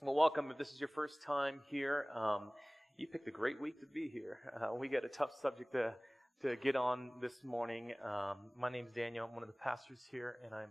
Well, welcome. If this is your first time here, um, you picked a great week to be here. Uh, we got a tough subject to to get on this morning. Um, my name's Daniel. I'm one of the pastors here, and I'm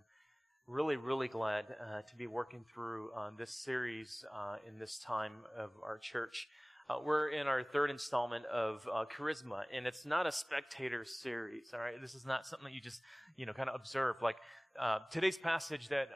really, really glad uh, to be working through uh, this series uh, in this time of our church. Uh, we're in our third installment of uh, Charisma, and it's not a spectator series. All right, this is not something that you just you know kind of observe. Like uh, today's passage that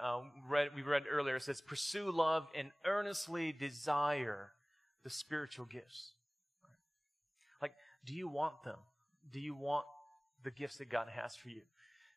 read, we read earlier says, "Pursue love and earnestly desire the spiritual gifts." Like, do you want them? Do you want the gifts that God has for you?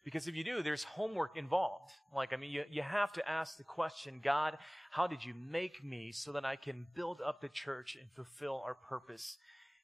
Because if you do, there's homework involved. Like, I mean, you, you have to ask the question, God, how did you make me so that I can build up the church and fulfill our purpose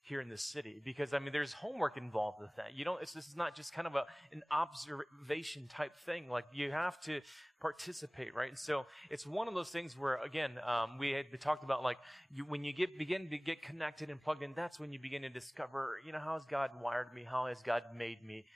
here in the city? Because, I mean, there's homework involved with that. You don't, this is not just kind of a, an observation type thing. Like, you have to participate, right? And so it's one of those things where, again, um, we had talked about like, you, when you get, begin to get connected and plugged in, that's when you begin to discover, you know, how has God wired me? How has God made me?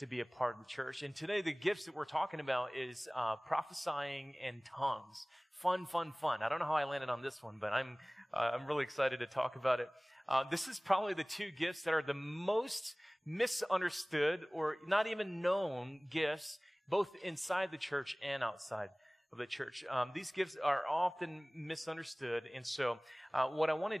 To be a part of the church. And today, the gifts that we're talking about is uh, prophesying and tongues. Fun, fun, fun. I don't know how I landed on this one, but I'm uh, I'm really excited to talk about it. Uh, this is probably the two gifts that are the most misunderstood or not even known gifts, both inside the church and outside of the church. Um, these gifts are often misunderstood, and so uh, what I want to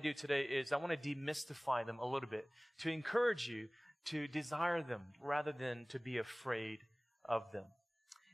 do today is I want to demystify them a little bit to encourage you to desire them rather than to be afraid of them.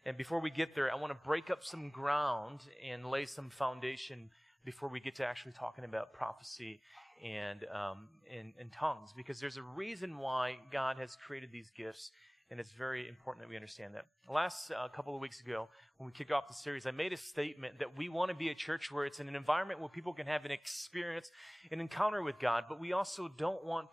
And before we get there, I want to break up some ground and lay some foundation before we get to actually talking about prophecy and, um, and, and tongues, because there's a reason why God has created these gifts and it's very important that we understand that. Last uh, couple of weeks ago, when we kicked off the series, I made a statement that we want to be a church where it's in an environment where people can have an experience, an encounter with God, but we also don't want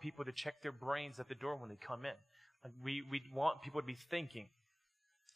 people to check their brains at the door when they come in. Like we, we want people to be thinking.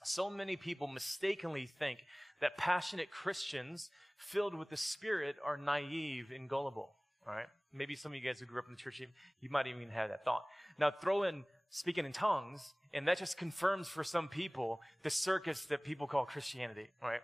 So many people mistakenly think that passionate Christians filled with the Spirit are naive and gullible. All right? Maybe some of you guys who grew up in the church, you, you might even have that thought. Now throw in speaking in tongues, and that just confirms for some people the circus that people call Christianity, right?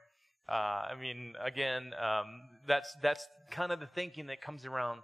Uh, I mean, again, um, that's that's kind of the thinking that comes around,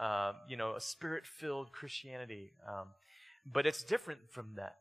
uh, you know, a spirit-filled Christianity. Um, but it's different from that.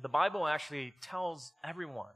The Bible actually tells everyone,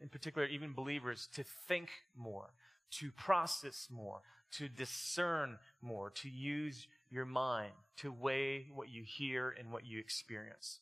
in particular, even believers, to think more, to process more, to discern more, to use your mind to weigh what you hear and what you experience.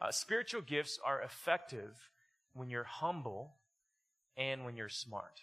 Uh, spiritual gifts are effective when you're humble and when you're smart.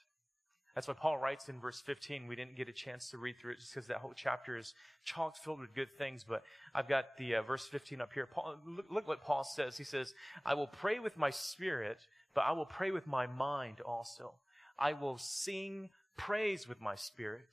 That's why Paul writes in verse 15. We didn't get a chance to read through it just because that whole chapter is chock filled with good things, but I've got the uh, verse 15 up here. Paul, look, look what Paul says. He says, I will pray with my spirit, but I will pray with my mind also. I will sing praise with my spirit,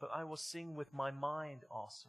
but I will sing with my mind also.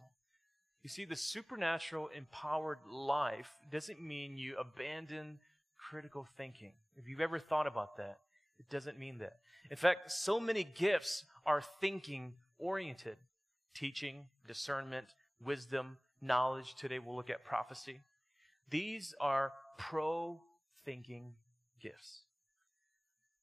You see, the supernatural empowered life doesn't mean you abandon critical thinking. If you've ever thought about that, it doesn't mean that. In fact, so many gifts are thinking oriented teaching, discernment, wisdom, knowledge. Today we'll look at prophecy. These are pro thinking gifts.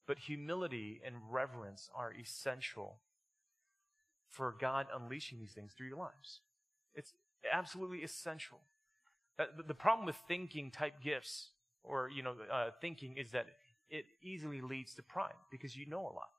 But humility and reverence are essential for God unleashing these things through your lives. It's absolutely essential. The problem with thinking type gifts or, you know, uh, thinking is that it easily leads to pride because you know a lot.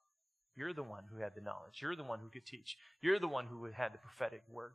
You're the one who had the knowledge. You're the one who could teach. You're the one who had the prophetic word.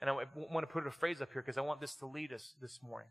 And I want to put a phrase up here because I want this to lead us this morning.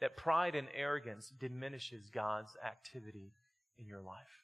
That pride and arrogance diminishes God's activity in your life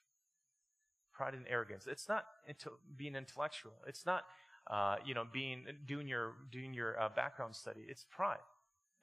pride and arrogance. It's not into being intellectual. It's not, uh, you know, being doing your doing your uh, background study. It's pride,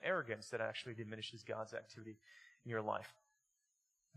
arrogance that actually diminishes God's activity in your life.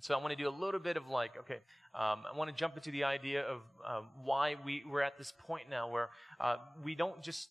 So I want to do a little bit of like, okay, um, I want to jump into the idea of uh, why we, we're at this point now where uh, we don't just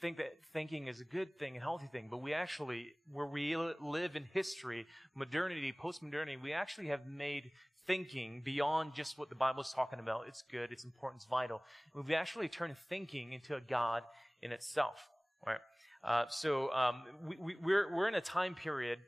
think that thinking is a good thing, a healthy thing, but we actually, where we live in history, modernity, post-modernity, we actually have made thinking beyond just what the Bible is talking about. It's good, it's important, it's vital. We've actually turned thinking into a God in itself. Right? Uh, so um, we, we, we're, we're in a time period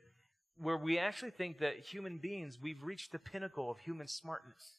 where we actually think that human beings, we've reached the pinnacle of human smartness.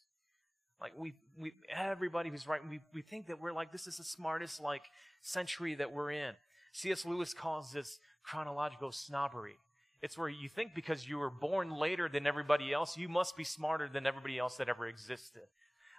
Like we, we, everybody who's right. We, we think that we're like, this is the smartest like century that we're in. C.S. Lewis calls this chronological snobbery. It's where you think because you were born later than everybody else, you must be smarter than everybody else that ever existed.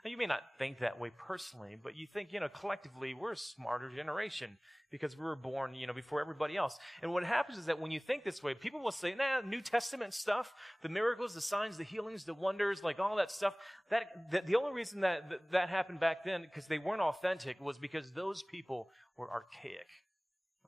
Now, you may not think that way personally, but you think, you know, collectively, we're a smarter generation because we were born, you know, before everybody else. And what happens is that when you think this way, people will say, nah, New Testament stuff, the miracles, the signs, the healings, the wonders, like all that stuff, that, that the only reason that, that, that happened back then, because they weren't authentic, was because those people were archaic.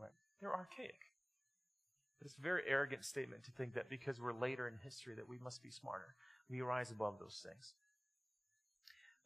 Right? They're archaic. But it's a very arrogant statement to think that because we're later in history that we must be smarter. We rise above those things.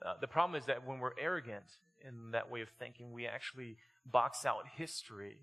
Uh, the problem is that when we're arrogant in that way of thinking, we actually box out history,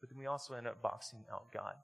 but then we also end up boxing out God.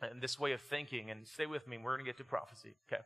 And this way of thinking, and stay with me, we're going to get to prophecy, okay?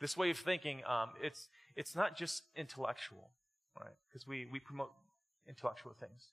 This way of thinking, um, it's, it's not just intellectual, right? Because we, we promote intellectual things,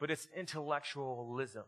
but it's intellectualism.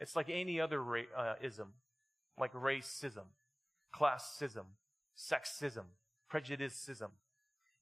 It's like any other ra- uh, ism, like racism, classism, sexism, prejudicism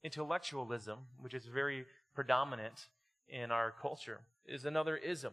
intellectualism, which is very predominant in our culture, is another ism.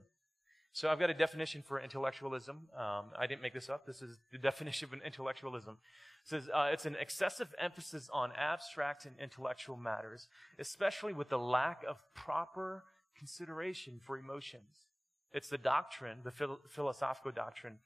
So I've got a definition for intellectualism. Um, I didn't make this up. This is the definition of an intellectualism. It says uh, it's an excessive emphasis on abstract and intellectual matters, especially with the lack of proper consideration for emotions. It's the doctrine, the phil- philosophical doctrine,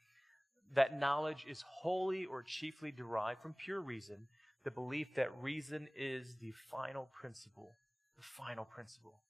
that knowledge is wholly or chiefly derived from pure reason the belief that reason is the final principle. The final principle.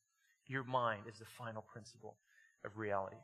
Your mind is the final principle of reality.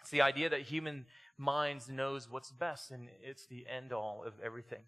It's the idea that human minds knows what's best and it's the end all of everything.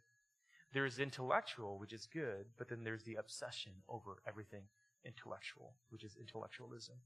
There's intellectual, which is good, but then there's the obsession over everything intellectual, which is intellectualism.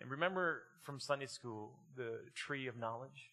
And remember from Sunday school the tree of knowledge?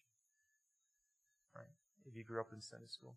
Right? If you grew up in Sunday school.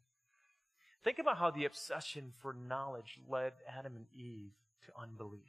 Think about how the obsession for knowledge led Adam and Eve to unbelief.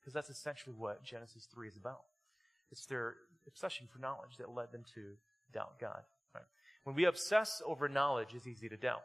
Because that's essentially what Genesis 3 is about. It's their obsession for knowledge that led them to doubt God. Right? When we obsess over knowledge, it's easy to doubt.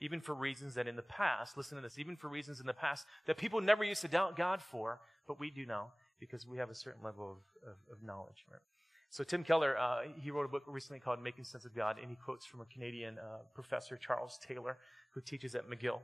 Even for reasons that in the past, listen to this, even for reasons in the past that people never used to doubt God for, but we do now because we have a certain level of, of, of knowledge. Right? So Tim Keller, uh, he wrote a book recently called Making Sense of God, and he quotes from a Canadian uh, professor, Charles Taylor, who teaches at McGill.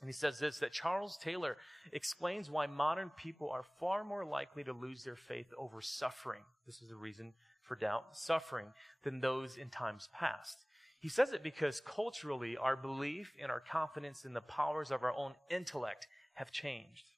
And he says this, that Charles Taylor explains why modern people are far more likely to lose their faith over suffering. This is the reason for doubt, suffering, than those in times past. He says it because culturally, our belief and our confidence in the powers of our own intellect have changed.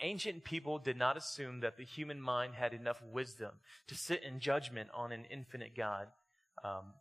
Ancient people did not assume that the human mind had enough wisdom to sit in judgment on an infinite God. Um,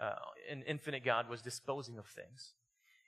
uh, an infinite God was disposing of things.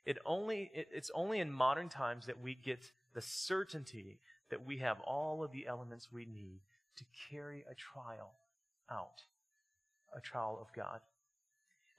It only, it, it's only in modern times that we get the certainty that we have all of the elements we need to carry a trial out, a trial of God.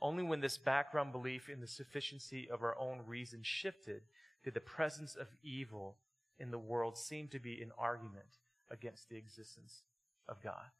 Only when this background belief in the sufficiency of our own reason shifted did the presence of evil in the world seem to be an argument against the existence of God.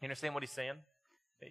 You understand what he's saying?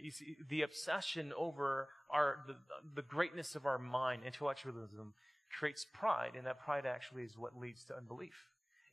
You see, the obsession over our, the, the greatness of our mind, intellectualism, creates pride, and that pride actually is what leads to unbelief.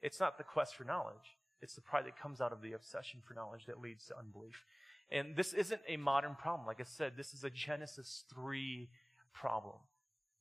It's not the quest for knowledge. It's the pride that comes out of the obsession for knowledge that leads to unbelief. And this isn't a modern problem. Like I said, this is a Genesis 3 problem.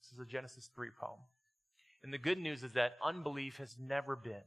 This is a Genesis 3 problem. And the good news is that unbelief has never been,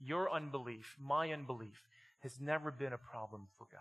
your unbelief, my unbelief, has never been a problem for God.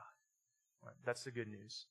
Right? That's the good news.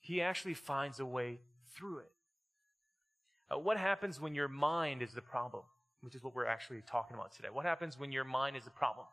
He actually finds a way through it. Uh, what happens when your mind is the problem? Which is what we're actually talking about today. What happens when your mind is the problem?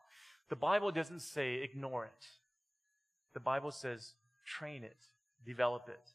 The Bible doesn't say ignore it. The Bible says train it, develop it.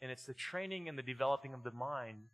And it's the training and the developing of the mind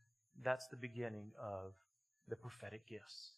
that's the beginning of the prophetic gifts.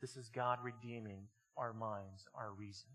This is God redeeming our minds, our reason.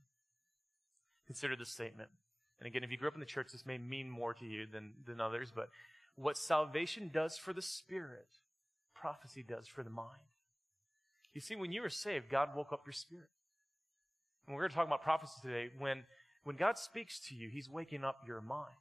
Consider this statement. And again, if you grew up in the church, this may mean more to you than, than others, but what salvation does for the spirit, prophecy does for the mind. You see, when you were saved, God woke up your spirit. And we're going to talk about prophecy today. When, when God speaks to you, He's waking up your mind.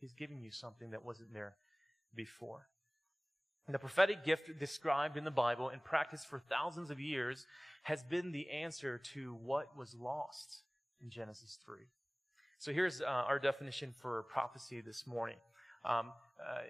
He's giving you something that wasn't there before. The prophetic gift described in the Bible and practiced for thousands of years has been the answer to what was lost in Genesis 3. So here's uh, our definition for prophecy this morning. Um, uh,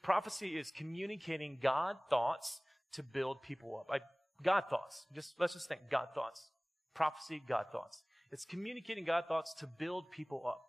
prophecy is communicating God thoughts to build people up. I, God thoughts. Just let's just think God thoughts. Prophecy, God thoughts. It's communicating God thoughts to build people up.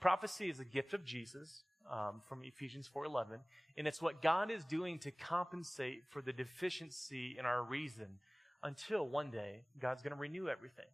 Prophecy is a gift of Jesus um, from Ephesians 4:11, and it's what God is doing to compensate for the deficiency in our reason until one day God's going to renew everything.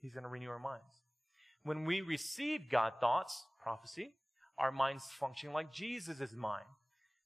He's going to renew our minds. When we receive God thoughts, prophecy, our minds function like Jesus' mind,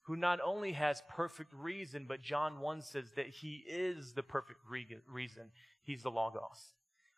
who not only has perfect reason, but John 1 says that he is the perfect reason. He's the Logos.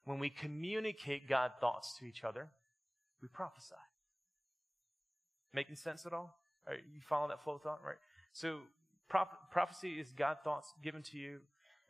When we communicate God thoughts to each other, we prophesy. Making sense at all? Right, you follow that flow of thought, right? So prophecy is God thoughts given to you.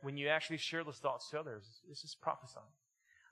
When you actually share those thoughts to others, it's just prophesying.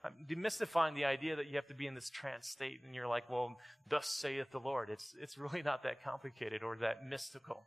I'm demystifying the idea that you have to be in this trance state and you're like, well, thus saith the Lord. It's, it's really not that complicated or that mystical.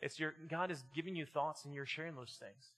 It's your, God is giving you thoughts and you're sharing those things.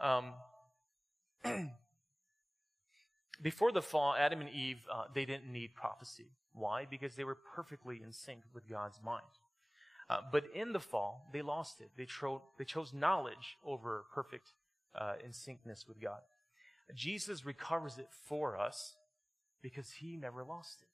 Um, before the fall, Adam and Eve, uh, they didn't need prophecy. Why? Because they were perfectly in sync with God's mind. Uh, but in the fall, they lost it. They, tro- they chose knowledge over perfect uh, in syncness with God. Jesus recovers it for us because he never lost it.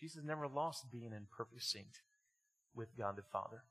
Jesus never lost being in perfect sync with God the Father.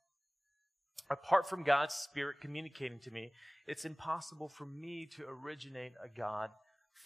Apart from God's Spirit communicating to me, it's impossible for me to originate a God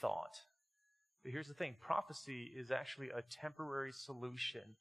thought. But here's the thing prophecy is actually a temporary solution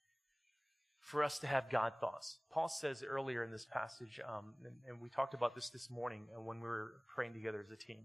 for us to have God thoughts. Paul says earlier in this passage, um, and, and, we talked about this this morning when we were praying together as a team.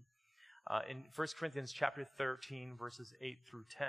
Uh, in 1 Corinthians chapter 13, verses 8 through 10,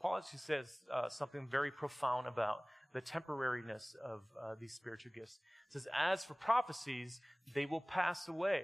Paul actually says uh, something very profound about the temporariness of uh, these spiritual gifts. Says, As for prophecies, they will pass away.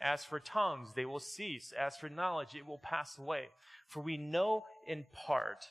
As for tongues, they will cease. As for knowledge, it will pass away. For we know in part.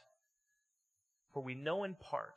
For we know in part.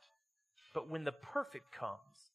But when the perfect comes,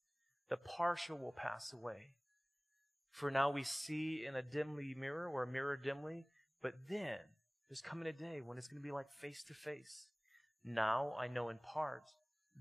the partial will pass away. For now we see in a dimly mirror or a mirror dimly, but then there's coming a day when it's going to be like face to face. Now I know in part,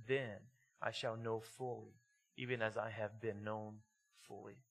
then I shall know fully, even as I have been known fully.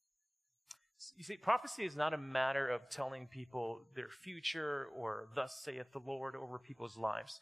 You see, prophecy is not a matter of telling people their future or thus saith the Lord over people's lives.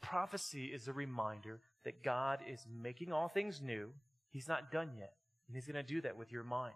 Prophecy is a reminder that God is making all things new. He's not done yet. And He's going to do that with your mind.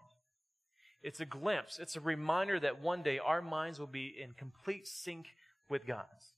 It's a glimpse. It's a reminder that one day our minds will be in complete sync with God's.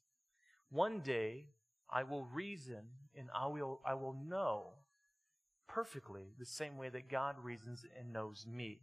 One day I will reason and I will, I will know perfectly the same way that God reasons and knows me.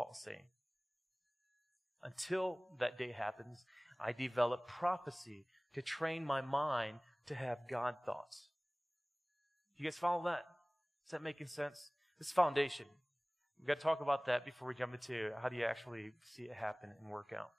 Paul's saying. Until that day happens, I develop prophecy to train my mind to have God thoughts. You guys follow that? Is that making sense? This foundation. We've got to talk about that before we jump into how do you actually see it happen and work out.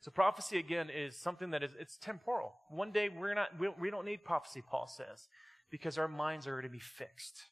So prophecy again is something that is it's temporal. One day we're not we, we don't need prophecy, Paul says, because our minds are going to be fixed.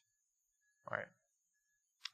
All right.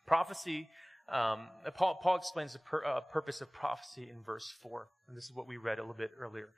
Prophecy um, Paul, Paul, explains the pur- uh, purpose of prophecy in verse 4, and this is what we read a little bit earlier.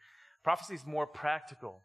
Prophecy is more practical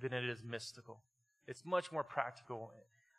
than it is mystical. It's much more practical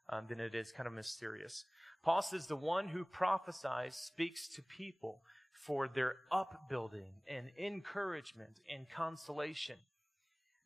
um, than it is kind of mysterious. Paul says the one who prophesies speaks to people for their upbuilding and encouragement and consolation.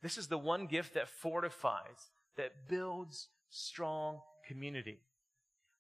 This is the one gift that fortifies, that builds strong community.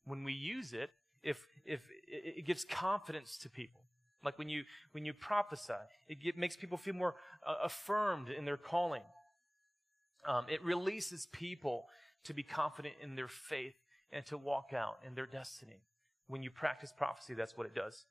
When we use it, if, if it gives confidence to people. Like when you, when you prophesy, it get, makes people feel more uh, affirmed in their calling. Um, it releases people to be confident in their faith and to walk out in their destiny. When you practice prophecy, that's what it does.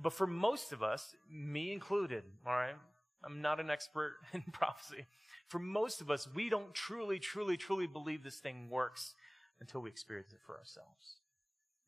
But for most of us, me included, all right, I'm not an expert in prophecy. For most of us, we don't truly, truly, truly believe this thing works until we experience it for ourselves.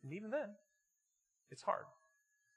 And even then, it's hard.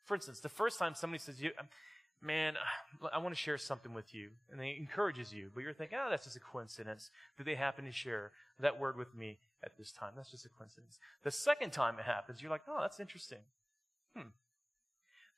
For instance, the first time somebody says, you, man, I want to share something with you, and they encourages you, but you're thinking, oh, that's just a coincidence that they happen to share that word with me at this time. That's just a coincidence. The second time it happens, you're like, oh, that's interesting. Hmm.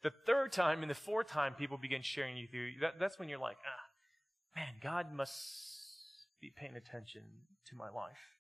The third time and the fourth time people begin sharing you through, that, that's when you're like, ah, man, God must be paying attention to my life.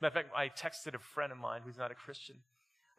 Matter of fact, I texted a friend of mine who's not a Christian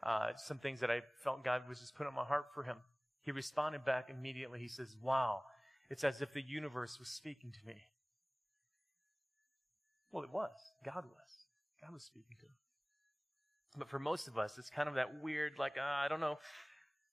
uh, some things that I felt God was just putting on my heart for him. He responded back immediately. He says, Wow, it's as if the universe was speaking to me. Well, it was. God was. God was speaking to him. But for most of us, it's kind of that weird, like, uh, I don't know.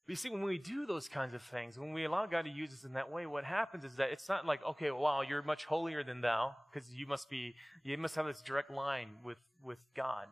But you see, when we do those kinds of things, when we allow God to use us in that way, what happens is that it's not like, okay, wow, you're much holier than thou, because you must be, you must have this direct line with, with God.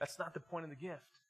That's not the point of the gift.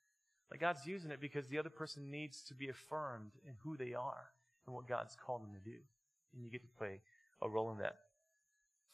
Like God's using it because the other person needs to be affirmed in who they are and what God's called them to do. And you get to play a role in that.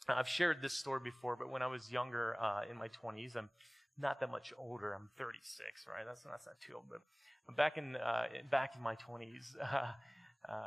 I've shared this story before, but when I was younger, uh, in my 20s, I'm not that much older. I'm 36, right? That's, that's not too old, but back in, uh, back in my 20s, uh,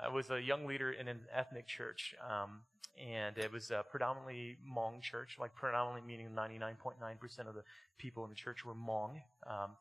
I was a young leader in an ethnic church. Um, and it was a predominantly Hmong church, like predominantly meaning 99.9% of the people in the church were Hmong. Um,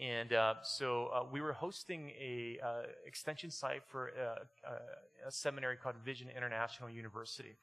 and uh, so uh, we were hosting a uh, extension site for a, a, a, seminary called Vision International University.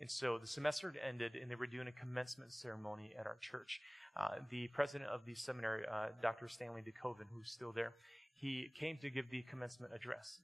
And so the semester had ended, and they were doing a commencement ceremony at our church. Uh, the president of the seminary, uh, Dr. Stanley DeKoven, who's still there, he came to give the commencement address.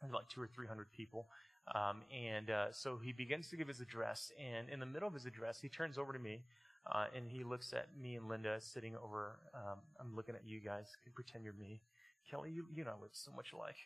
There's like two or three hundred people. Um, and uh, so he begins to give his address, and in the middle of his address, he turns over to me uh, and he looks at me and Linda sitting over. Um, I'm looking at you guys. Can pretend you're me. Kelly, you you know I look so much alike.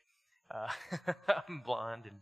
Uh, I'm blonde, and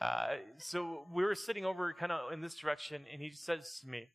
uh, so we were sitting over kind of in this direction, and he says to me,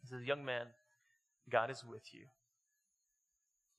he says, "Young man, God is with you,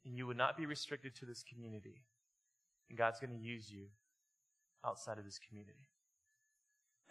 and you would not be restricted to this community, and God's going to use you outside of this community."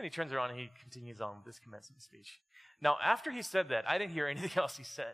And he turns around and he continues on with this commencement speech. Now, after he said that, I didn't hear anything else he said.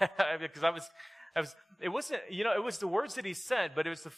because I was, I was, it wasn't, you know, it was the words that he said, but it was the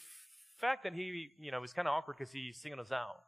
fact that he, you know, it was kind of awkward because he singled us out.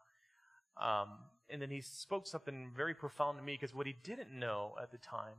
Um, and then he spoke something very profound to me because what he didn't know at the time,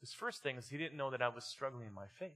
his first thing is he didn't know that I was struggling in my faith.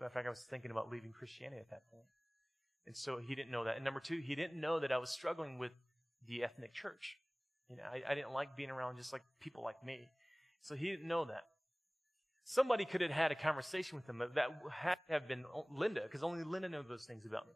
Matter of fact, I was thinking about leaving Christianity at that point. And so he didn't know that. And number two, he didn't know that I was struggling with the ethnic church. You know, I, I didn't like being around just like people like me. So he didn't know that. Somebody could have had a conversation with him that had to have been Linda, because only Linda knew those things about me.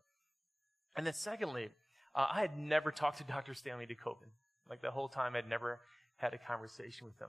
And then secondly, uh, I had never talked to Dr. Stanley DeKoven. Like the whole time, I'd never had a conversation with him.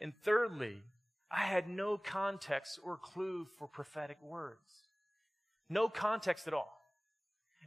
And thirdly, I had no context or clue for prophetic words. No context at all.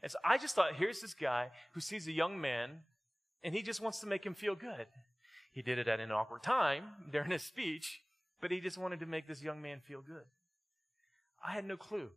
And so I just thought, here's this guy who sees a young man and he just wants to make him feel good. He did it at an awkward time during his speech, but he just wanted to make this young man feel good. I had no clue.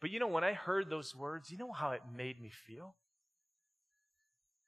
But you know, when I heard those words, you know how it made me feel?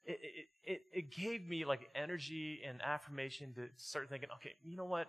It, it, it, it gave me like energy and affirmation to start thinking, okay, you know what?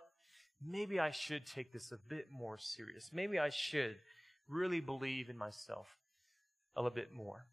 Maybe I should take this a bit more serious. Maybe I should really believe in myself a little bit more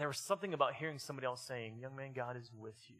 there was something about hearing somebody else saying, Young man, God is with you,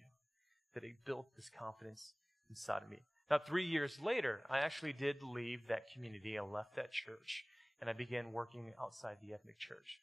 that it built this confidence inside of me. Now, three years later, I actually did leave that community. I left that church and I began working outside the ethnic church.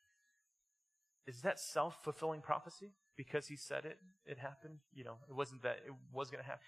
Is that self fulfilling prophecy? Because he said it, it happened? You know, it wasn't that it was going to happen.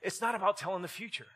It's not about telling the future.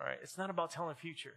All right? It's not about telling the future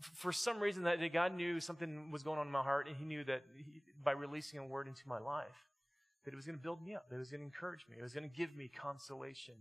for some reason that God knew something was going on in my heart, and He knew that he, by releasing a word into my life, that it was going to build me up, that it was going to encourage me, it was going to give me consolation,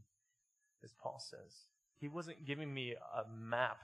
as Paul says. He wasn't giving me a map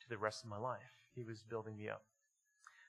to the rest of my life. He was building me up.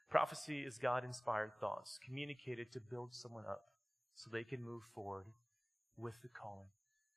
Prophecy is God inspired thoughts communicated to build someone up so they can move forward with the calling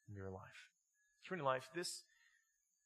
in their life. Turning life, this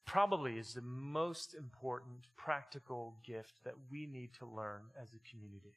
probably is the most important practical gift that we need to learn as a community.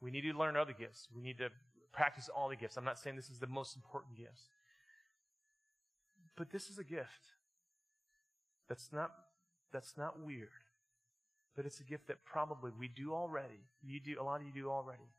We need to learn other gifts. We need to practice all the gifts. I'm not saying this is the most important gifts. But this is a gift that's not, that's not weird. But it's a gift that probably we do already. You do, a lot of you do already.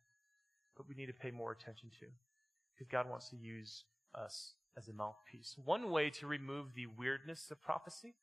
But we need to pay more attention to. Because God wants to use us as a mouthpiece. One way to remove the weirdness of prophecy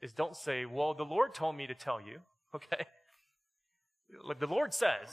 is don't say, well, the Lord told me to tell you, okay? like the Lord says.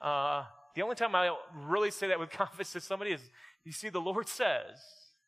Uh, the only time I really say that with confidence to somebody is, you see, the Lord says.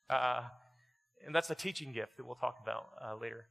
Uh, and that's a teaching gift that we'll talk about uh, later.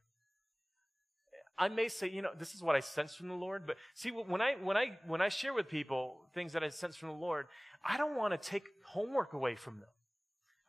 I may say, you know, this is what I sense from the Lord, but see, when I, when I, when I share with people things that I sense from the Lord, I don't want to take homework away from them.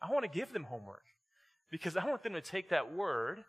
I want to give them homework because I want them to take that word,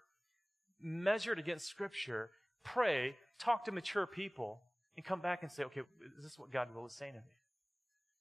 measure it against scripture, pray, talk to mature people, and come back and say, okay, is this what God will is saying to me?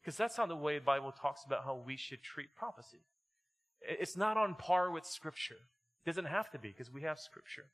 Because that's not the way the Bible talks about how we should treat prophecy. It's not on par with scripture. It doesn't have to be because we have scripture.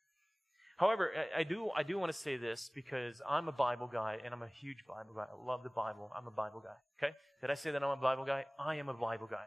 However, I, do, I do want to say this because I'm a Bible guy and I'm a huge Bible guy. I love the Bible. I'm a Bible guy. Okay? Did I say that I'm a Bible guy? I am a Bible guy.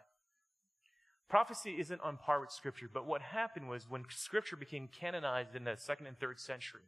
Prophecy isn't on par with Scripture, but what happened was when Scripture became canonized in the second and third century,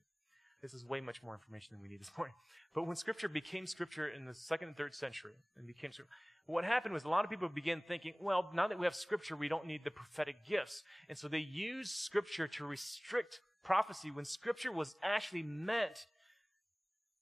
this is way much more information than we need this morning. But when Scripture became Scripture in the second and third century, and became Scripture, what happened was a lot of people began thinking, well, now that we have Scripture, we don't need the prophetic gifts. And so they used Scripture to restrict prophecy when Scripture was actually meant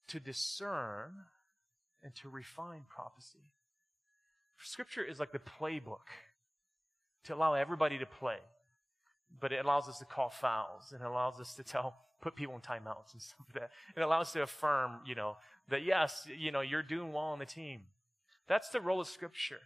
to discern and to refine prophecy. Scripture is like the playbook to allow everybody to play, but it allows us to call fouls and it allows us to tell, put people in timeouts and stuff like that. It allows us to affirm, you know, that yes, you know, you're doing well on the team. That's the role of Scripture.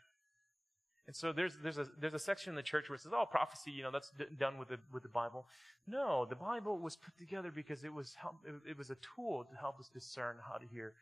And so there's, there's, a, there's a section in the church where it says, oh, prophecy, you know, that's d- done with the, with the Bible. No, the Bible was put together because it was, help, it, it was a tool to help us discern how to hear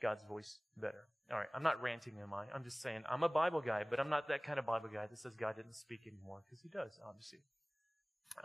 God's voice better. All right, I'm not ranting, am I? I'm just saying I'm a Bible guy, but I'm not that kind of Bible guy that says God didn't speak anymore because He does, obviously.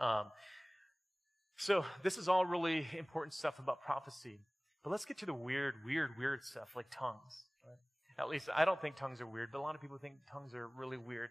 Um, so this is all really important stuff about prophecy. But let's get to the weird, weird, weird stuff like tongues. At least I don't think tongues are weird, but a lot of people think tongues are really weird.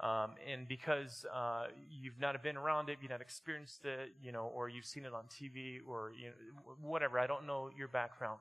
Um, and because uh, you've not been around it, you've not experienced it, you know, or you've seen it on TV or you know, whatever. I don't know your background.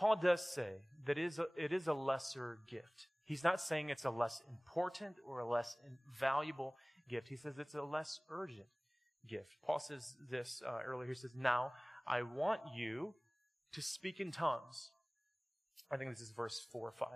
Paul does say that it is, a, it is a lesser gift. He's not saying it's a less important or a less valuable gift. He says it's a less urgent gift. Paul says this uh, earlier. He says, Now I want you to speak in tongues I think this is verse 4 or 5.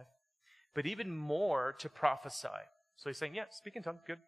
But even more to prophesy. So he's saying, yeah, speak in tongues, good.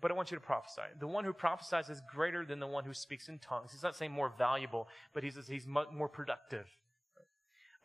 But I want you to prophesy. The one who prophesies is greater than the one who speaks in tongues. He's not saying more valuable, but he says he's more productive.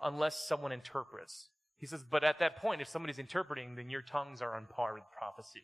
Unless someone interprets. He says, but at that point, if somebody's interpreting, then your tongues are on par with prophecy.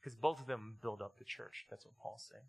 Because both of them build up the church. That's what Paul's saying.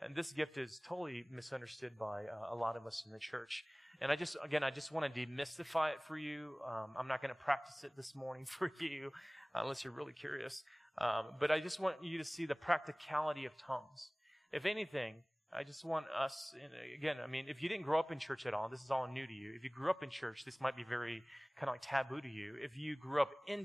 And this gift is totally misunderstood by uh, a lot of us in the church. And I just, again, I just want to demystify it for you. Um, I'm not going to practice it this morning for you, unless you're really curious. Um, but I just want you to see the practicality of tongues. If anything, I just want us, again, I mean, if you didn't grow up in church at all, this is all new to you. If you grew up in church, this might be very kind of like taboo to you. If you grew up in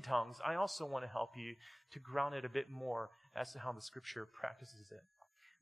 tongues, I also want to help you to ground it a bit more as to how the scripture practices it.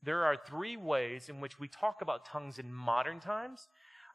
There are three ways in which we talk about tongues in modern times,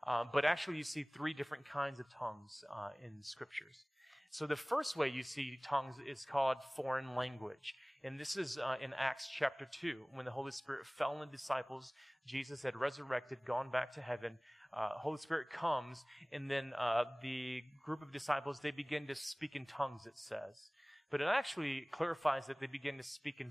uh, but actually you see three different kinds of tongues uh, in scriptures. So the first way you see tongues is called foreign language. And this is uh, in Acts chapter 2, when the Holy Spirit fell on the disciples. Jesus had resurrected, gone back to heaven. Uh, Holy Spirit comes, and then uh, the group of disciples, they begin to speak in tongues, it says. But it actually clarifies that they begin to speak in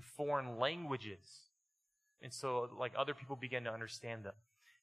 foreign languages. And so, like, other people began to understand them.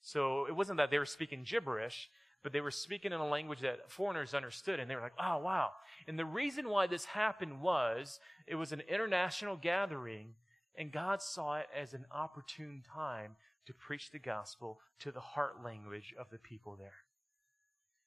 So it wasn't that they were speaking gibberish, but they were speaking in a language that foreigners understood. And they were like, oh, wow. And the reason why this happened was it was an international gathering, and God saw it as an opportune time to preach the gospel to the heart language of the people there.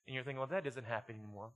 And you're thinking, well, that doesn't happen anymore.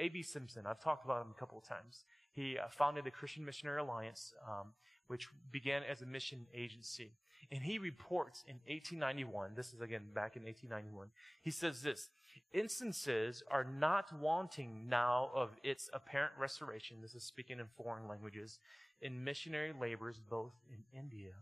A.B. Simpson, I've talked about him a couple of times. He uh, founded the Christian Missionary Alliance. Um, which began as a mission agency. And he reports in 1891, this is again back in 1891, he says this instances are not wanting now of its apparent restoration, this is speaking in foreign languages, in missionary labors both in India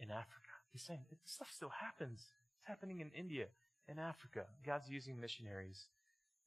and Africa. He's saying this stuff still happens. It's happening in India and Africa. God's using missionaries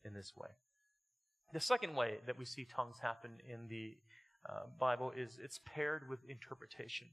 in this way. The second way that we see tongues happen in the uh, Bible is it's paired with interpretation.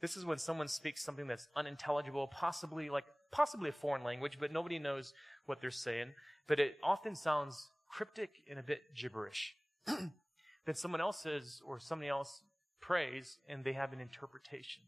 This is when someone speaks something that's unintelligible, possibly like possibly a foreign language, but nobody knows what they're saying. But it often sounds cryptic and a bit gibberish. then someone else says, or somebody else prays, and they have an interpretation.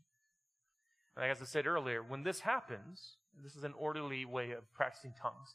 Like as I said earlier, when this happens, this is an orderly way of practicing tongues.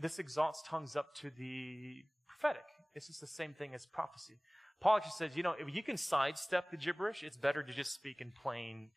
This exalts tongues up to the prophetic. It's just the same thing as prophecy. Paul actually says, you know, if you can sidestep the gibberish, it's better to just speak in plain.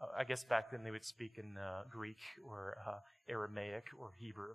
Uh, I guess back then they would speak in uh, Greek or uh, Aramaic or Hebrew.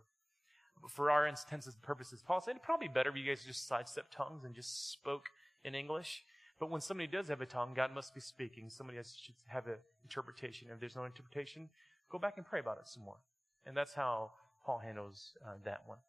But for our intents and purposes, Paul said it'd probably be better if you guys just sidestep tongues and just spoke in English. But when somebody does have a tongue, God must be speaking. Somebody has, should have an interpretation. If there's no interpretation, go back and pray about it some more. And that's how Paul handles uh, that one.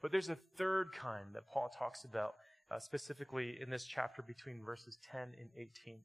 But there's a third kind that Paul talks about uh, specifically in this chapter between verses 10 and 18.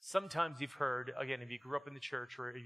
Sometimes you've heard, again, if you grew up in the church or if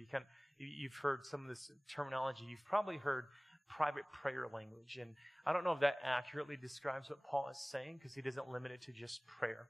you've heard some of this terminology, you've probably heard private prayer language. And I don't know if that accurately describes what Paul is saying because he doesn't limit it to just prayer.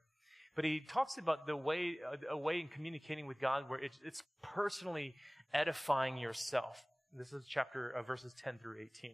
But he talks about the way, a way in communicating with God where it's, it's personally edifying yourself. This is chapter uh, verses 10 through 18.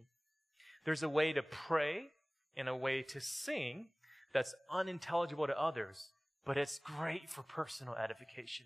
There's a way to pray and a way to sing that's unintelligible to others, but it's great for personal edification.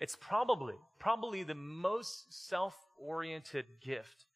It's probably, probably the most self-oriented gift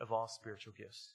of all spiritual gifts.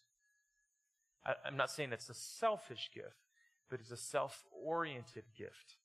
I, I'm not saying it's a selfish gift, but it's a self-oriented gift.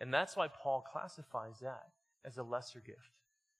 And that's why Paul classifies that as a lesser gift,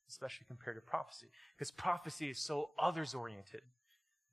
especially compared to prophecy, because prophecy is so others-oriented.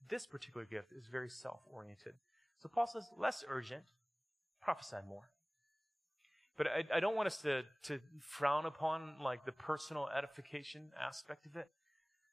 This particular gift is very self-oriented. So Paul says, less urgent, prophesy more. But I, I, don't want us to, to frown upon like the personal edification aspect of it,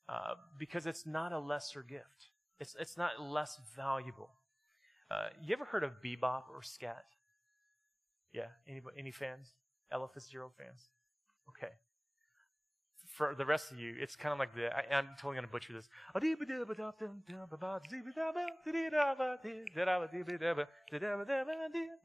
uh, because it's not a lesser gift. It's, it's not less valuable. Uh, you ever heard of bebop or scat? Yeah, any, any fans? Ella Fitzgerald fans? Okay for the rest of you, it's kind of like the, I, am totally going to butcher this.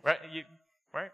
Right? You, right?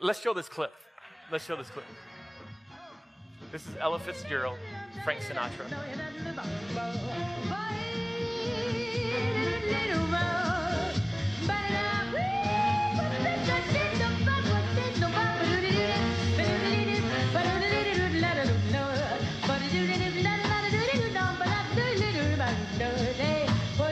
Let's show this clip. Let's show this clip. This is Ella Fitzgerald, Frank Sinatra.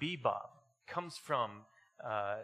Bebop comes from uh,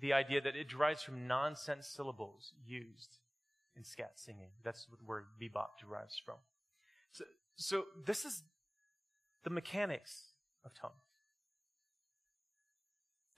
the idea that it derives from nonsense syllables used in scat singing. That's what the word bebop derives from. So, so this is the mechanics of tongues.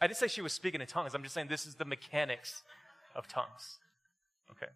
I didn't say she was speaking in tongues. I'm just saying this is the mechanics of tongues. Okay.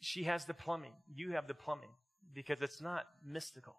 She has the plumbing. You have the plumbing because it's not mystical.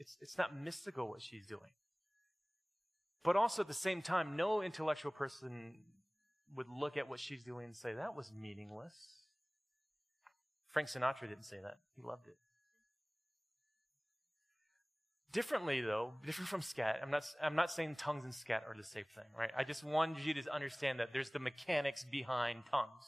It's, it's not mystical what she's doing. But also at the same time, no intellectual person would look at what she's doing and say, that was meaningless. Frank Sinatra didn't say that. He loved it. Differently, though, different from scat, I'm not, I'm not saying tongues and scat are the same thing, right? I just wanted you to understand that there's the mechanics behind tongues,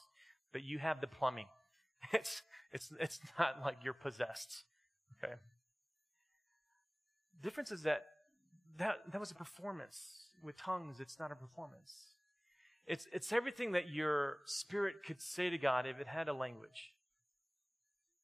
but you have the plumbing. It's, it's, it's not like you're possessed, okay? Difference is that that, that was a performance. With tongues, it's not a performance. It's, it's everything that your spirit could say to God if it had a language.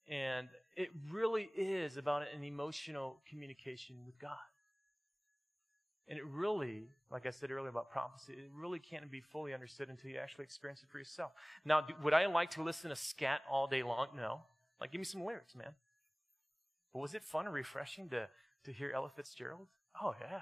And it really is about an emotional communication with God. And it really, like I said earlier about prophecy, it really can't be fully understood until you actually experience it for yourself. Now, do, would I like to listen to scat all day long? No. Like, give me some lyrics, man. But was it fun and refreshing to, to hear Ella Fitzgerald? Oh, yeah.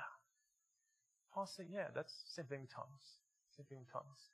Paul said, yeah, that's same thing with tongues. Same thing with tongues.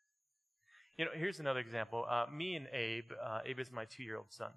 You know, here's another example. Uh, me and Abe, uh, Abe is my two year old son.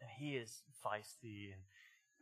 And he is feisty. And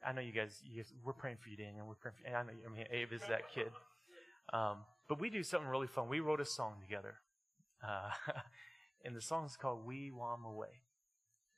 I know you guys, you guys, we're praying for you, Daniel. We're praying for you. I know, I mean, Abe is that kid. Um, but we do something really fun. We wrote a song together. Uh, and the song is called We Wam Away.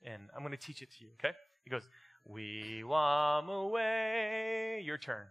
And I'm going to teach it to you, okay? He goes, We Wam Away. Your turn.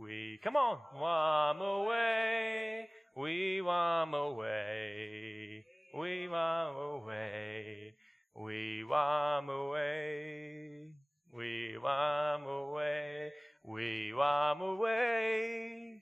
We, come on. Wam away. We wam away. We wam away. We wam away. We wam away. We wam away.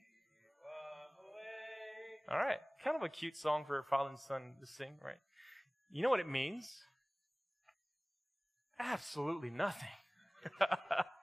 All right. Kind of a cute song for a father and son to sing, right? You know what it means? Absolutely nothing.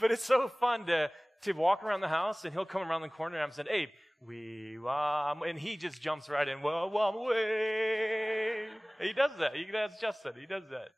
But it's so fun to, to walk around the house and he'll come around the corner and I'm saying, Abe, we wam, and he just jumps right in, well, wam away. He does that. He, that's Justin. He does that.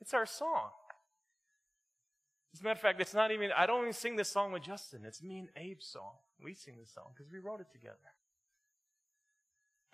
It's our song. As a matter of fact, it's not even, I don't even sing this song with Justin. It's me and Abe's song. We sing this song because we wrote it together.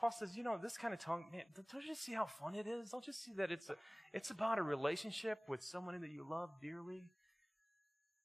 Paul says, you know, this kind of tongue, man, don't you see how fun it is? Don't you see that it's a, it's about a relationship with someone that you love dearly?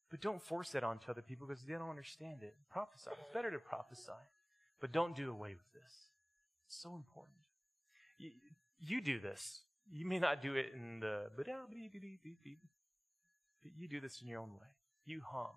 But don't force that onto other people because they don't understand it. Prophesy. It's better to prophesy. But don't do away with this. It's so important. You, you do this. You may not do it in the, but you do this in your own way. You hum.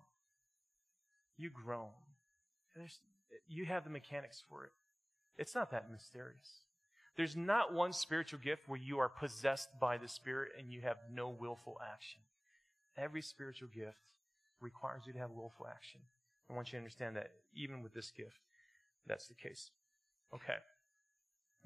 You groan. There's, you have the mechanics for it. It's not that mysterious. There's not one spiritual gift where you are possessed by the Spirit and you have no willful action. Every spiritual gift requires you to have willful action. I want you to understand that even with this gift, that's the case. Okay.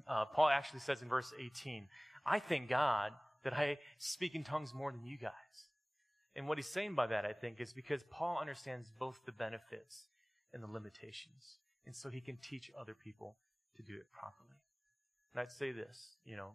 Uh, Paul actually says in verse 18, I thank God that I speak in tongues more than you guys. And what he's saying by that, I think, is because Paul understands both the benefits and the limitations. And so he can teach other people to do it properly. And I'd say this, you know,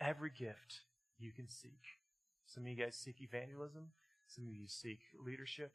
every gift you can seek. Some of you guys seek evangelism. Some of you seek leadership.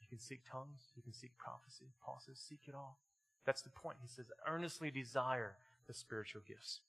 You can seek tongues. You can seek prophecy. Paul says, seek it all. That's the point. He says, earnestly desire the spiritual gifts.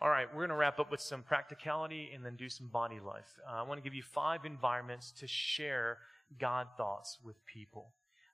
All right, we're going to wrap up with some practicality and then do some body life. Uh, I want to give you five environments to share God thoughts with people.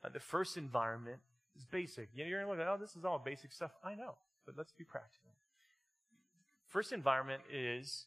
Uh, the first environment is basic. You're going to look at, oh, this is all basic stuff. I know, but let's be practical. First environment is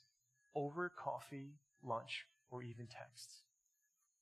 over coffee, lunch, or even texts.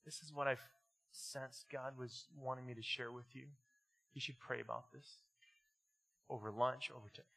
This is what I've sensed God was wanting me to share with you. You should pray about this over lunch, over text.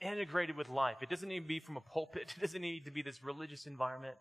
integrated with life. It doesn't need to be from a pulpit. It doesn't need to be this religious environment.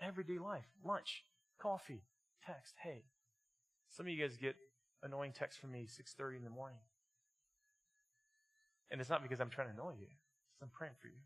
Everyday life, lunch, coffee, text. Hey, some of you guys get annoying text from me 6:30 in the morning. And it's not because I'm trying to annoy you. I'm praying for you.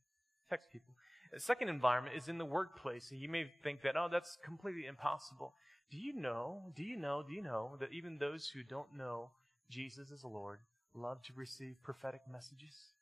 Text people. The second environment is in the workplace. And you may think that, oh, that's completely impossible. Do you know, do you know, do you know that even those who don't know Jesus as Lord love to receive prophetic messages?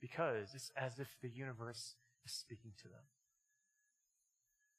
Because it's as if the universe is speaking to them.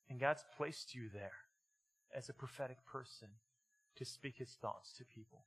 And God's placed you there as a prophetic person to speak his thoughts to people.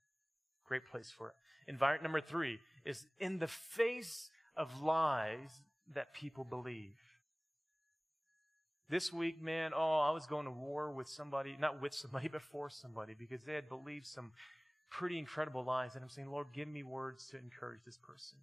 Great place for it. Environment number three is in the face of lies that people believe. This week, man, oh, I was going to war with somebody, not with somebody, but for somebody, because they had believed some pretty incredible lies. And I'm saying, Lord, give me words to encourage this person.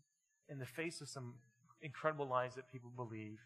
In the face of some incredible lies that people believe,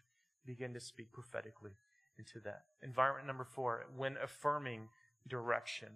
begin to speak prophetically into that. Environment number four, when affirming direction.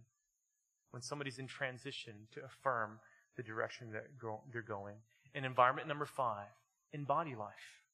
When somebody's in transition to affirm the direction that go, they're going. And environment number five, in body life.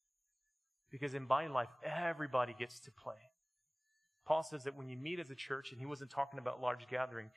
Because in body life, everybody gets to play. Paul says that when you meet as a church, and he wasn't talking about large gathering,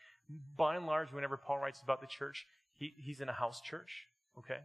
by and large, whenever Paul writes about the church, he, he's in a house church, okay?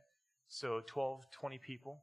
So 12, 20 people.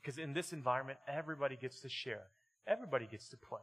Because in this environment, everybody gets to share. Everybody gets to play.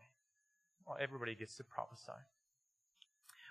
Everybody gets to prophesy.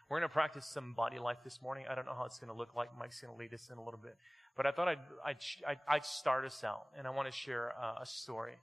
We're going to practice some body life this morning. I don't know how it's going to look like. Mike's going to lead us in a little bit. But I thought I'd, I'd, I'd, start us out, and I want to share uh, a story.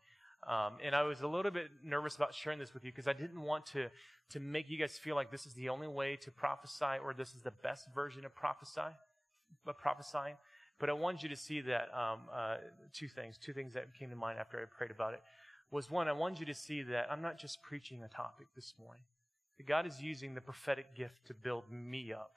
Um, and I was a little bit nervous about sharing this with you because I didn't want to, to make you guys feel like this is the only way to prophesy or this is the best version of prophesy, of prophesying. But I wanted you to see that um, uh, two things, two things that came to mind after I prayed about it was one, I wanted you to see that I'm not just preaching a topic this morning. That God is using the prophetic gift to build me up.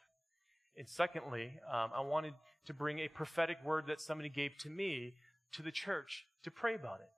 And secondly, um, I wanted to bring a prophetic word that somebody gave to me to the church to pray about it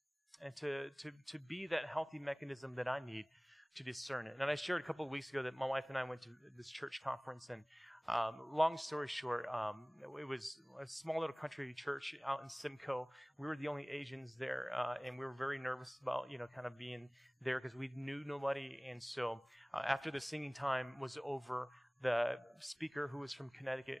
and to, to, to be that healthy mechanism that I need to discern it. And I shared a couple of weeks ago that my wife and I went to this church conference and um, long story short, um, it was a small little country church out in Simcoe. We were the only Asians there, uh, and we were very nervous about, you know, kind of being there because we knew nobody. And so, uh, after the singing time was over, the speaker, who was from Connecticut,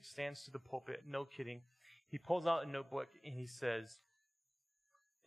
stands to the pulpit. No kidding. He pulls out a notebook and he says,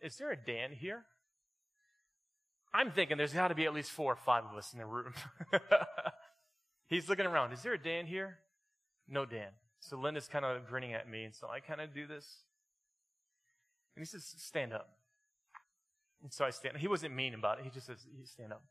"Is there a Dan here?" I'm thinking there's got to be at least four or five of us in the room. He's looking around. Is there a Dan here? No, Dan. So Linda's kind of grinning at me, and so I kind of do this. And he says, Stand up. And so I stand. He wasn't mean about it. He just says, Stand up.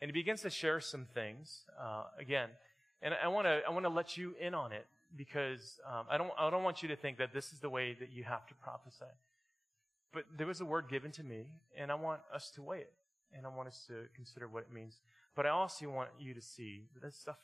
And he begins to share some things uh, again. And I want to I want to let you in on it because um, I don't I don't want you to think that this is the way that you have to prophesy. But there was a word given to me, and I want us to weigh it, and I want us to consider what it means. But I also want you to see that this stuff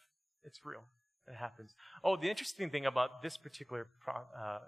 it's real It happens. Oh, the interesting thing about this particular pro, uh, uh,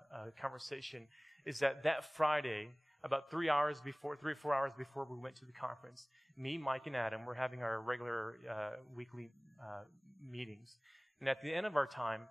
conversation is that that Friday, about three hours before, three or four hours before we went to the conference, me, Mike, and Adam were having our regular uh, weekly uh, meetings. And at the end of our time,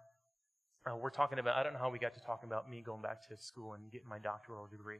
uh, we're talking about, I don't know how we got to talking about me going back to school and getting my doctoral degree.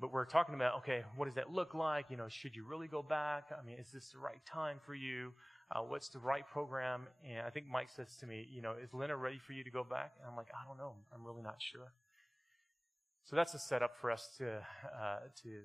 But we're talking about, okay, what does that look like? You know, should you really go back? I mean, is this the right time for you? uh, what's the right program? And I think Mike says to me, you know, is Lena ready for you to go back? And I'm like, I don't know. I'm really not sure. So that's a setup for us to uh, to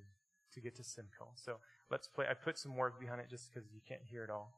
to get to Simcoe. So let's play. I put some work behind it just because you can't hear it all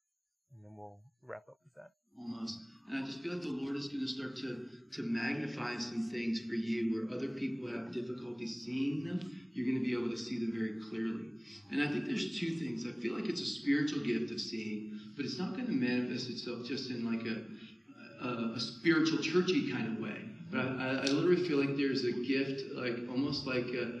and then we'll wrap up with that. Almost. And I just feel like the Lord is going to start to, to magnify some things for you where other people have difficulty seeing them. You're going to be able to see them very clearly. And I think there's two things. I feel like it's a spiritual gift of seeing, but it's not going to manifest itself just in like a, a, a spiritual churchy kind of way. But I, I, literally feel like there's a gift, like almost like a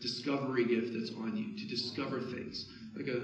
discovery gift that's on you to discover things. Like a,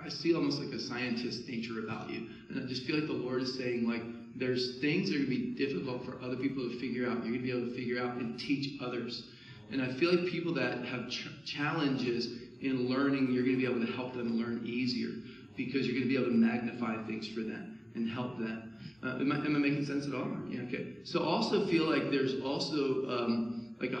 I see almost like a scientist nature about you. And I just feel like the Lord is saying, like, there's things that are going to be difficult for other people to figure out. You're going to be able to figure out and teach others. And I feel like people that have ch- challenges in learning, you're going to be able to help them learn easier because you're going to be able to magnify things for them and help them. Uh, am, I, am, I, making sense at all? Yeah, okay. So also feel like there's also um, like a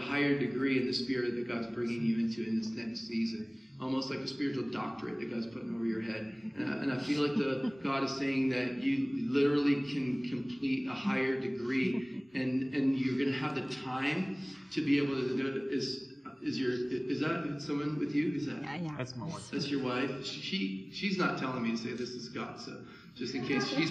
higher degree in the spirit that God's bringing you into in this next season almost like a spiritual doctorate that God's putting over your head. And I, and I feel like the God is saying that you literally can complete a higher degree, and and you're going to have the time to be able to do it. Is is your is that someone with you? Is that yeah, yeah. that's my wife. That's your wife. She she's not telling me to say this is God. So just in case she's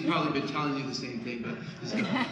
probably been telling you the same thing, but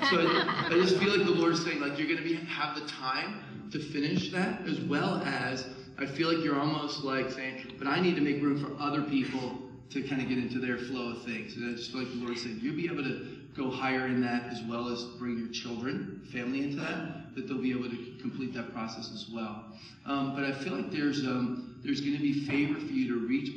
so I, I just feel like the Lord is saying like you're going to be have the time to finish that as well as I feel like you're almost like saying, but I need to make room for other people to kind of get into their flow of things. And I just feel like the Lord said, you'll be able to go higher in that as well as bring your children, family into that, that they'll be able to complete that process as well. Um, but I feel like there's um, there's going to be favor for you to reach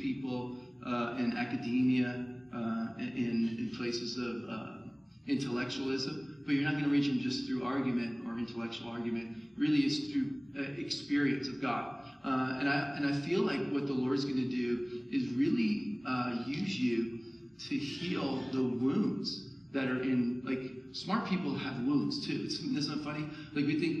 people uh, in academia, uh, in, in places of uh, intellectualism, but you're not going to reach them just through argument or intellectual argument. Really, it's through uh, experience of God. Uh, and I and I feel like what the Lord's going to do is really uh, use you to heal the wounds that are in like smart people have wounds too. It's, isn't that funny? Like we think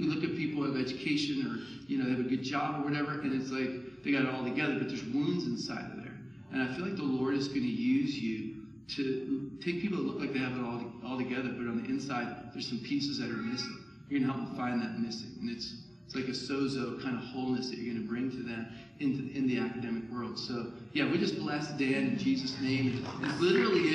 we look at people who have education or you know they have a good job or whatever, and it's like they got it all together, but there's wounds inside of there. And I feel like the Lord is going to use you to take people that look like they have it all, all together, but on the inside, there's some pieces that are missing. You're going to help them find that missing. And it's, it's like a sozo kind of wholeness that you're going to bring to them into, in the academic world. So, yeah, we just bless Dan in Jesus' name. It literally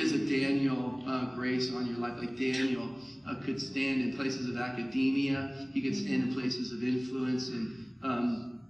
is a Daniel uh, grace on your life. Like Daniel uh, could stand in places of academia, he could stand in places of influence and um,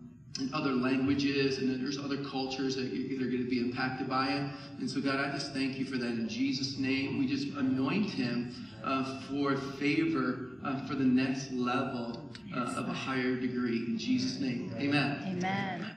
in other languages, and then there's other cultures that they're going to be impacted by it. And so, God, I just thank you for that in Jesus' name. We just anoint him uh, for favor uh, for the next level uh, of a higher degree. In Jesus' name, amen. Amen.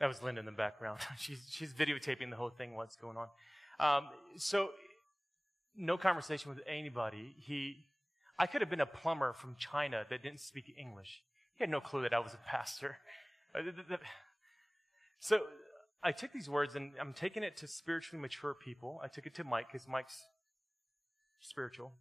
That was Linda in the background. she's, she's videotaping the whole thing, what's going on. Um, so, no conversation with anybody. He, I could have been a plumber from China that didn't speak English. He had no clue that I was a pastor. Uh, so I took these words and I'm taking it to spiritually mature people. I took it to Mike because Mike's spiritual,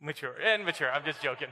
mature, and mature. I'm just joking.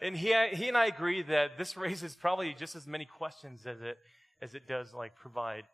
And he, he and I agree that this raises probably just as many questions as it, as it does like provide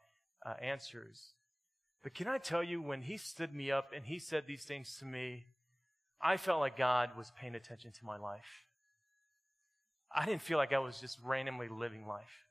uh, answers. But can I tell you, when he stood me up and he said these things to me, I felt like God was paying attention to my life. I didn't feel like I was just randomly living life.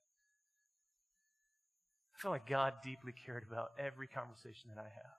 I felt like God deeply cared about every conversation that I have.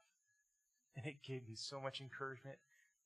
And it gave me so much encouragement.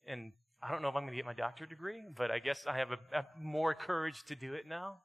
And I don't know if I'm going to get my doctorate degree, but I guess I have a, a more courage to do it now.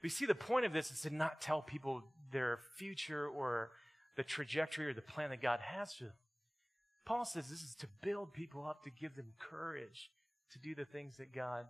But you see, the point of this is to not tell people their future or the trajectory or the plan that God has for them. Paul says this is to build people up, to give them courage to do the things that God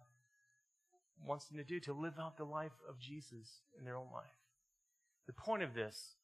wants them to do, to live out the life of Jesus in their own life. The point of this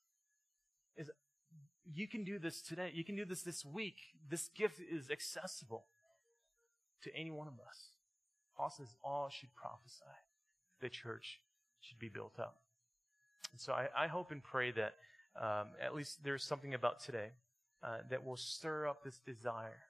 is you can do this today. You can do this this week. This gift is accessible to any one of us. Paul says all should prophesy. The church should be built up. And so I, I hope and pray that um, at least there's something about today uh, that will stir up this desire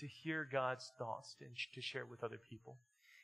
to hear God's thoughts and to share with other people.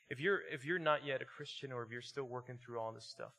If you're if you're not yet a Christian or if you're still working through all this stuff,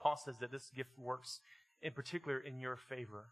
Paul says that this gift works in particular in your favor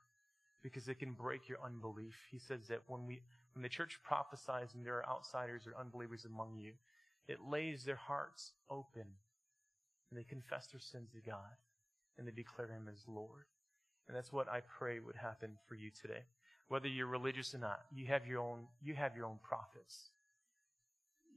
because it can break your unbelief. He says that when we when the church prophesies and there are outsiders or unbelievers among you, it lays their hearts open and they confess their sins to God and they declare him as Lord. And that's what I pray would happen for you today. Whether you're religious or not, you have your own, you have your own prophets.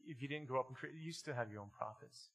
If you didn't grow up in, you still have your own prophets.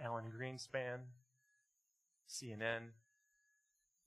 Alan Greenspan, CNN,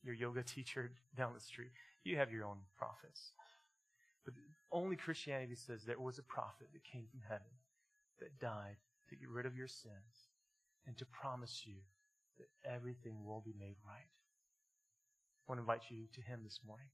your yoga teacher down the street. You have your own prophets. But only Christianity says there was a prophet that came from heaven that died to get rid of your sins and to promise you that everything will be made right. I want to invite you to Him this morning.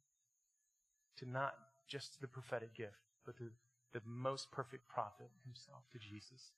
To not just the prophetic gift, but to the most perfect prophet Himself, to Jesus.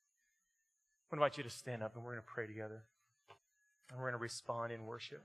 I want to invite you to stand up and we're going to pray together. And we're going to respond in worship.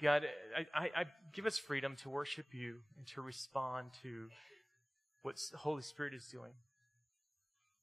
God, I, I, I, give us freedom to worship you and to respond to what the Holy Spirit is doing.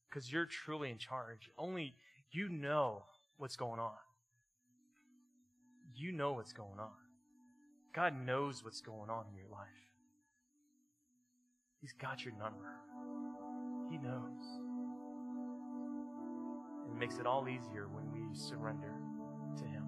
Because you're truly in charge. Only you know what's going on. You know what's going on. God knows what's going on in your life. He's got your number. He knows. It makes it all easier when we surrender to Him.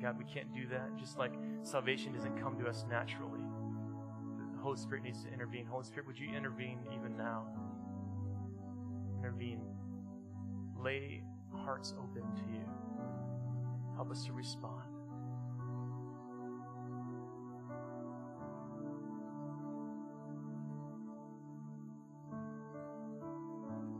God, we can't do that. Just like salvation doesn't come to us naturally, the Holy Spirit needs to intervene. Holy Spirit, would you intervene even now? Intervene. Lay hearts open to you. Help us to respond.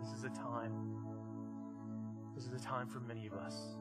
This is a time. This is a time for many of us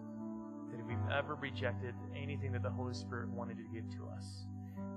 that we've ever rejected anything that the Holy Spirit wanted to give to us,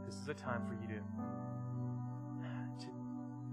this is a time for you to, to,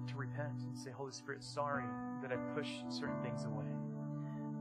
to repent and say, Holy Spirit, sorry that I pushed certain things away.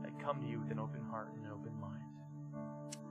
I come to you with an open heart and an open mind.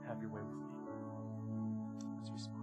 Have your way with me. Let's respond.